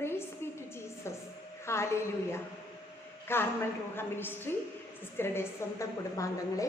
Praise be to Jesus hallelujah Carmel Ruah ministry സിസ്റ്ററുടെ സ്വന്തം കുടുംബാംഗങ്ങളെ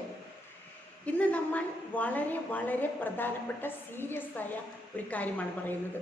ഇന്ന് നമ്മൾ വളരെ വളരെ പ്രധാനപ്പെട്ട സീരിയസ് ആയ ഒരു കാര്യമാണ് പറയുന്നത്.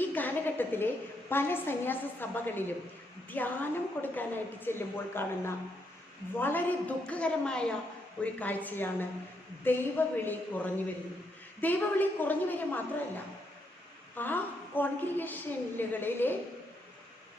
ഈ കാലഘട്ടത്തിലെ പല സന്യാസ സഭകളിലും ധ്യാനം കൊടുക്കാനായിട്ട് ചെല്ലുമ്പോൾ കാണുന്ന വളരെ ദുഃഖകരമായ ഒരു കാഴ്ചയാണ് ദൈവവിളി കുറഞ്ഞു വരുന്നത്. ദൈവവിളി കുറഞ്ഞു വരിക മാത്രമല്ല കോൺഗ്രിഗേഷനുകളിലെ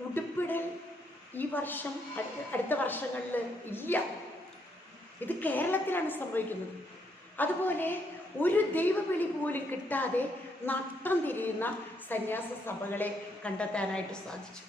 ഉടുപ്പിടൽ ഈ വർഷം അടുത്ത വർഷങ്ങളിൽ ഇല്ല. ഇത് കേരളത്തിലാണ് സംഭവിക്കുന്നത്. അതുപോലെ ഒരു ദൈവവിളി പോലും കിട്ടാതെ നട്ടം തിരിയുന്ന സന്യാസ സഭകളെ കണ്ടെത്താനായിട്ട് സാധിച്ചു.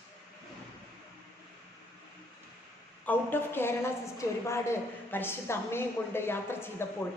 ഔട്ട് ഓഫ് കേരള സിസ്റ്റർ ഒരുപാട് പരിശുദ്ധ അമ്മയെ കൊണ്ട് യാത്ര ചെയ്തപ്പോൾ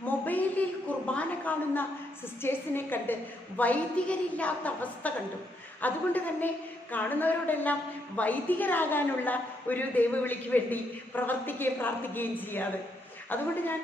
മൊബൈലിൽ കുർബാന കാണുന്ന സിസ്റ്റേഴ്സിനെ കണ്ട് വൈദികരില്ലാത്ത അവസ്ഥ കണ്ടു. അതുകൊണ്ട് തന്നെ കാണുന്നവരോടെല്ലാം വൈദികരാകാനുള്ള ഒരു ദൈവവിളിക്ക് വേണ്ടി പ്രവർത്തിക്കുകയും പ്രാർത്ഥിക്കുകയും ചെയ്യാതെ അതുകൊണ്ട് ഞാൻ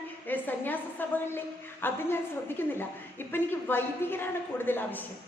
സന്യാസ സഭകളിലേക്ക് അത് ഞാൻ ശ്രദ്ധിക്കുന്നില്ല. ഇപ്പം എനിക്ക് വൈദികരാണ് കൂടുതൽ ആവശ്യം.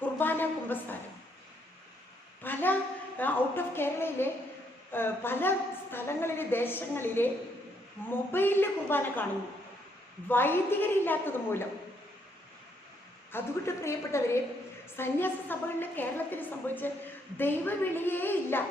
കുർബാന കുംഭസാരം പല ഔട്ട് ഓഫ് കേരളയിലെ പല സ്ഥലങ്ങളിലെ ദേശങ്ങളിലെ മൊബൈലിൽ കുർബാന കാണുന്നു. വൈദികരില്ലാത്തത് മൂലം. അതുകൊണ്ട് പ്രിയപ്പെട്ടവരെ സന്യാസ സഭകളിൽ കേരളത്തിൽ സംഭവിച്ച ദൈവവിളിയേ ഇല്ല.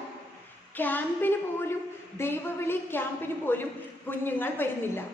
ക്യാമ്പിന് പോലും ദൈവവിളി ക്യാമ്പിന് പോലും കുഞ്ഞുങ്ങൾ വരുന്നില്ല.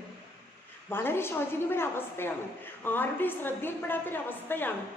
വളരെ ശോചനീയമായ അവസ്ഥയാണ്. ആരുടെയും ശ്രദ്ധയിൽപ്പെടാത്തൊരവസ്ഥയാണ്.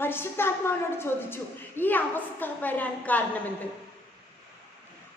പരിശുദ്ധാത്മാവിനോട് ചോദിച്ചു ഈ അവസ്ഥ വരാൻ കാരണമെന്ത്?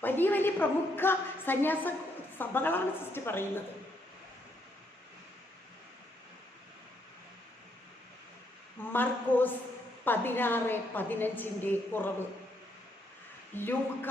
വലിയ വലിയ പ്രമുഖ സന്യാസ സഭകളാണ് സൃഷ്ടി പറയുന്നത്. മർക്കോസ് പതിനാറ് പതിനഞ്ചിന്റെ കുറവ്. ലൂക്ക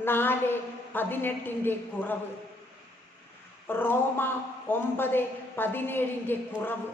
നാല് പതിനെട്ടിന്റെ കുറവ്. റോമ ഒമ്പത് പതിനേഴിന്റെ കുറവ്.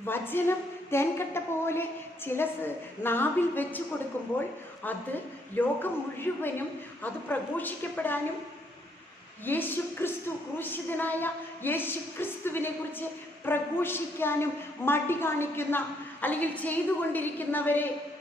വചനം തേൻകട്ട പോലെ ചിലസ് നാവിൽ വെച്ചു കൊടുക്കുമ്പോൾ അത് ലോകം മുഴുവനും അത് പ്രഘോഷിക്കപ്പെടാനും യേശു ക്രിസ്തു ക്രൂശിതനായ യേശു ക്രിസ്തുവിനെ കുറിച്ച് പ്രഘോഷിക്കാനും മടി കാണിക്കുന്ന അല്ലെങ്കിൽ ചെയ്തുകൊണ്ടിരിക്കുന്നവരെ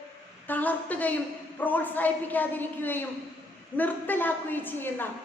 തളർത്തുകയും പ്രോത്സാഹിപ്പിക്കാതിരിക്കുകയും നിർത്തലാക്കുകയും ചെയ്യുന്ന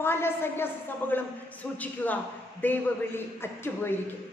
പല സന്യാസ സഭകളും സൂക്ഷിക്കുക. ദൈവവിളി അറ്റുപോയിരിക്കുന്നു.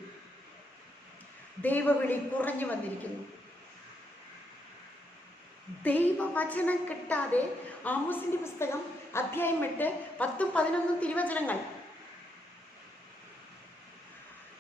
ദൈവവിളി കുറഞ്ഞു വന്നിരിക്കുന്നു. ദൈവവചനം കിട്ടാതെ ആമോസിന്റെ പുസ്തകം അധ്യായം എട്ട് പത്തും പതിനൊന്നും തിരുവചനങ്ങൾ.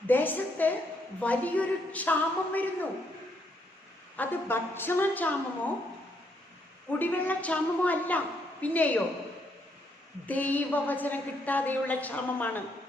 ദേശത്ത് വലിയൊരു ക്ഷാമം വരുന്നു. അത് ഭക്ഷണക്ഷാമമോ കുടിവെള്ള ക്ഷാമമോ അല്ല. പിന്നെയോ ദൈവവചനം കിട്ടാതെയുള്ള ക്ഷാമമാണ്.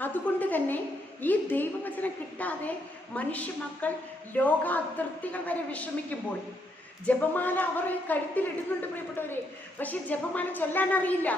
അതുകൊണ്ട് തന്നെ ഈ ദൈവവചനം കിട്ടാതെ മനുഷ്യ മക്കൾ ലോകാതിർത്തികൾ വരെ വിഷമിക്കുമ്പോൾ ജപമാല അവർ കഴുത്തിലിടുന്നുണ്ട് പ്രിയപ്പെട്ടവരെ. പക്ഷെ ജപമാല ചൊല്ലാൻ അറിയില്ല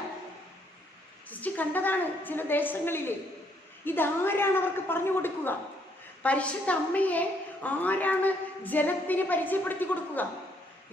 സൃഷ്ടി കണ്ടതാണ് ചില ദേശങ്ങളിൽ ഇതാരാണ് അവർക്ക് പറഞ്ഞു കൊടുക്കുക? പരിശുദ്ധ അമ്മയെ ആരാണ് ജനത്തിന് പരിചയപ്പെടുത്തി കൊടുക്കുക?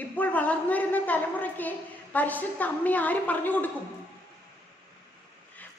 ഇപ്പോൾ വളർന്നു വരുന്ന തലമുറയ്ക്ക് പരിശുദ്ധ അമ്മയെ ആര് പറഞ്ഞു കൊടുക്കും?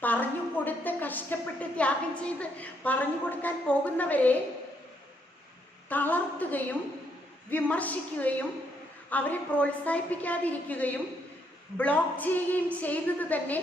പറഞ്ഞു കൊടുത്ത് കഷ്ടപ്പെട്ട് ത്യാഗം ചെയ്ത് പറഞ്ഞു കൊടുക്കാൻ പോകുന്നവരെ തളർത്തുകയും വിമർശിക്കുകയും അവരെ പ്രോത്സാഹിപ്പിക്കാതിരിക്കുകയും ബ്ലോക്ക് ചെയ്യുകയും ചെയ്യുന്നത് തന്നെ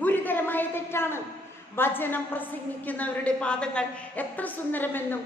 ഗുരുതരമായ തെറ്റാണ്. വചനം പ്രസംഗിക്കുന്നവരുടെ പാദങ്ങൾ എത്ര സുന്ദരമെന്നും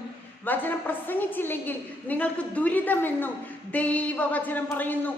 വചനം പ്രസംഗിച്ചില്ലെങ്കിൽ നിങ്ങൾക്ക് ദുരിതമെന്നും ദൈവവചനം പറയുന്നു.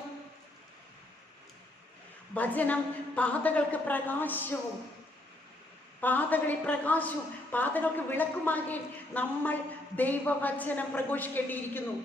വചനം പാതകൾക്ക് പ്രകാശവും പാതകളിൽ പ്രകാശവും പാതകൾക്ക് വിളക്കുമാകെ നമ്മൾ ദൈവവചനം പ്രഘോഷിക്കേണ്ടിയിരിക്കുന്നു.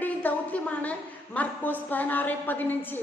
എല്ലാവരുടെയും ദൗത്യമാണ് മർക്കോസ് പതിനാറ് പതിനഞ്ച്.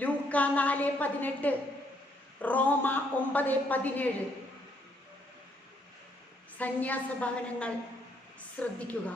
ലൂക്ക നാല് പതിനെട്ട്. റോമ ഒമ്പത് പതിനേഴ്. സന്യാസ ഭവനങ്ങൾ ശ്രദ്ധിക്കുക.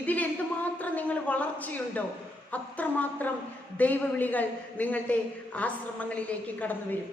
ഇതിൽ എന്തുമാത്രം നിങ്ങൾ വളർച്ചയുണ്ടോ അത്രമാത്രം ദൈവവിളികൾ നിങ്ങളുടെ ആശ്രമങ്ങളിലേക്ക് കടന്നു വരും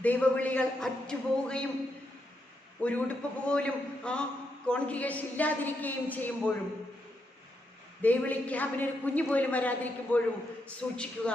ദൈവവിളികൾ അറ്റുപോവുകയും ഒരു ഉടുപ്പ് പോലും ആ കോൺഗ്രിഗേഷൻ ഇല്ലാതിരിക്കുകയും ചെയ്യുമ്പോഴും ദൈവളി ക്യാബിനൊരു കുഞ്ഞു പോലും വരാതിരിക്കുമ്പോഴും സൂക്ഷിക്കുക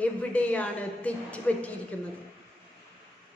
എവിടെയാണ് തെറ്റുപറ്റിയിരിക്കുന്നത്?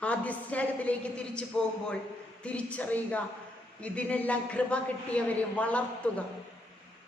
ആദ്യ സ്നേഹത്തിലേക്ക് തിരിച്ചു പോകുമ്പോൾ തിരിച്ചറിയുക ഇതിനെല്ലാം കൃപ കിട്ടിയവരെ വളർത്തുക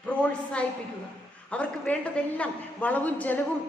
പ്രോത്സാഹിപ്പിക്കുക. അവർക്ക് വേണ്ടതെല്ലാം വളവും ജലവും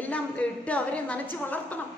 എല്ലാം ഇട്ട് അവരെ നനച്ച് വളർത്തണം.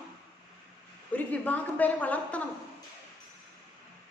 ഒരു വിഭാഗം പേരെ വളർത്തണം.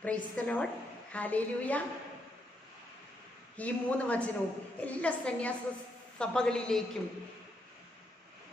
പ്രൈസ് ലോഡ് ഹാലേലൂയ ഈ മൂന്ന് വചനവും എല്ലാ സന്യാസ സഭകളിലേക്കും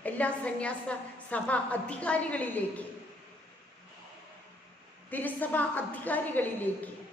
എല്ലാ സന്യാസ സഭ അധികാരികളിലേക്ക് തിരുസഭ അധികാരികളിലേക്ക്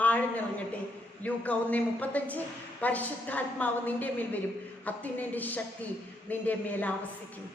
ആഴ്ന്നിറങ്ങട്ടെ. ലൂക്ക ഒന്നേ മുപ്പത്തഞ്ച്. പരിശുദ്ധാത്മാവ് നിന്റെ മേൽ വരും. അത്തിനെ ശക്തി നിന്റെ മേൽ ആവസിക്കും.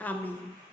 ആമീൻ.